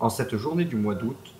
En cette journée du mois d'août,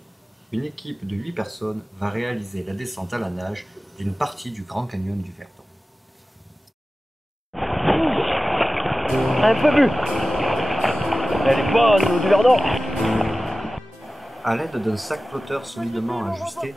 une équipe de 8 personnes va réaliser la descente à la nage d'une partie du Grand Canyon du Verdon. Un peu vu Elle est niveau du Verdon? À l'aide d'un sac flotteur solidement ajusté,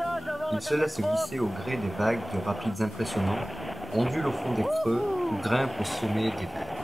il se laisse glisser au gré des vagues de rapides impressionnants, ondule au fond des creux ou grimpe au sommet des vagues.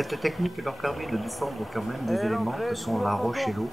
Cette technique leur permet de descendre quand même des éléments que sont la roche et l'eau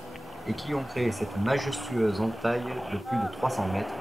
et qui ont créé cette majestueuse entaille de plus de 300 mètres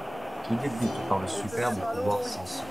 qui débute par le superbe pouvoir sans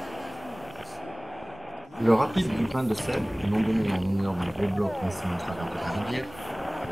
Le rapide du pain de sel, nom donné en d'un gros bloc coincé au travers de la rivière,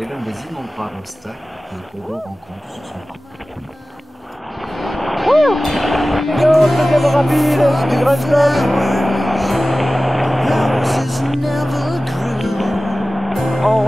est l'un des innombrables obstacles que le cours d'eau rencontre sur son parcours.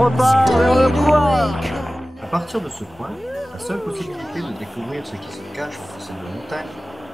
Repart vers le coin À partir de ce point, la seule possibilité de découvrir ce qui se cache entre ces deux montagnes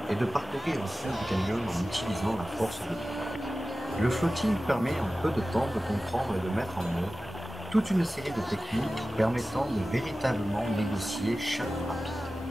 est de parcourir le fond du canyon en utilisant la force de l'eau. Le floating permet en peu de temps de comprendre et de mettre en œuvre toute une série de techniques permettant de véritablement négocier chaque rapide.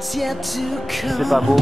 C'est pas beau.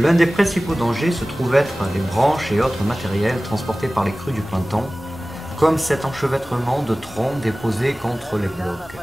L'un des principaux dangers se trouve être les branches et autres matériels transportés par les crues du printemps, comme cet enchevêtrement de troncs déposés contre les blocs.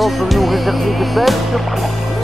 Verdon peut nous réserver de belles surprises.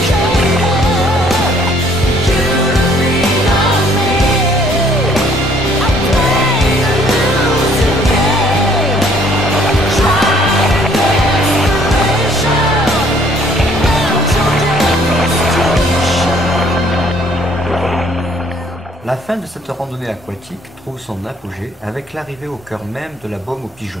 Fin de cette randonnée aquatique trouve son apogée avec l'arrivée au cœur même de la Baume aux Pigeons,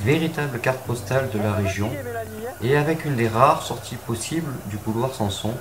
véritable carte postale de la région, et avec une des rares sorties possibles du couloir Sanson,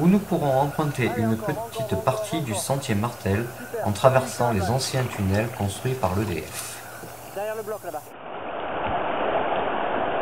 où nous pourrons emprunter une petite partie du sentier Martel en traversant les anciens tunnels construits par l'EDF. Derrière le bloc là-bas.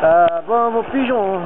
Euh, mon pigeon,